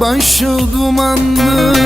başı dumandır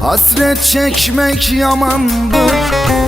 Hasret çekmek yamandır.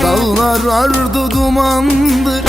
Dağlar ardı dumandır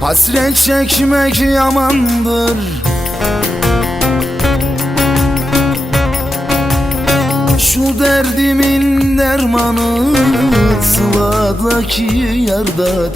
Hasret çekmek yamandır. Şu derdimin dermanı Sıladaki yardat.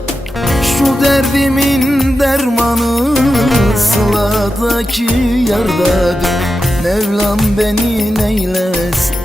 Şu derdimin dermanı Sıladaki yardat Mevlam beni neylesin?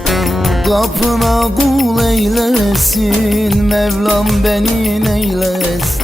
Kapına kul eylesin. Mevlam beni neylesin?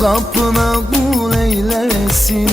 Kapına kul eylesin.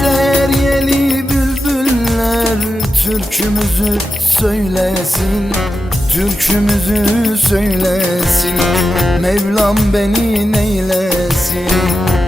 Seryeli bülbüller Türkümüzü söylesin Türkümüzü söylesin Mevlam beni neylesin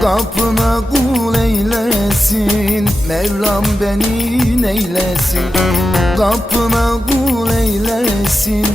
Kapına kul eylesin. Mevlam beni neylesin Kapına kul eylesin.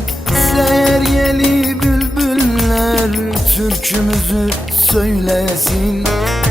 Seryeli bülbüller Türkümüzü söylesin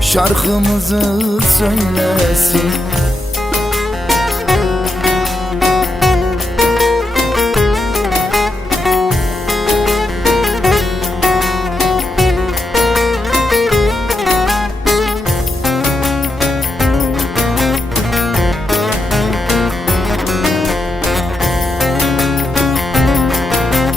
Şarkımızı söylesin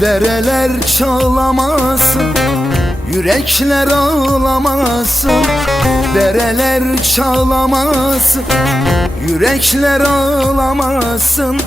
Dereler çağlamasın Yürekler ağlamasın. Dereler çağlamasın Yürekler ağlamasın.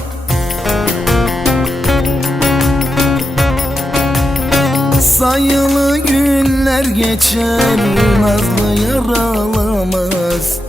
Sayılı günler geçer Nazlı yaralamaz.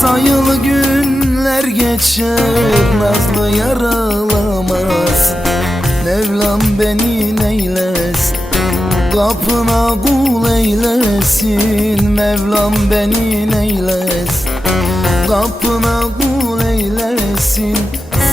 Sayılı günler geçer Nazlı yaralamaz beni neylesin? Kapına kul eylesin Mevlam beni neylesin? Kapına kul eylesin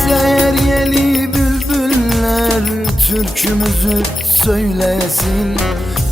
Seryeli bülbüller Türkümüzü söylesin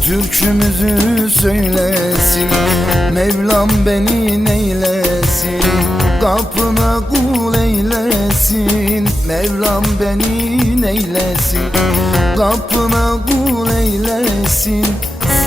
Türkümüzü söylesin. Mevlam beni neylesin Kapına kul eylesin Mevlam beni neylesin? Kapına kul eylesin.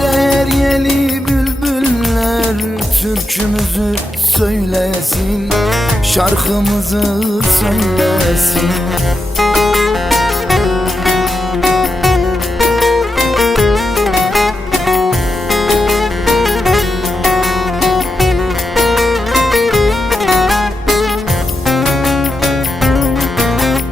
Seryeli bülbüller Türkümüzü söylesin. Şarkımızı söylesin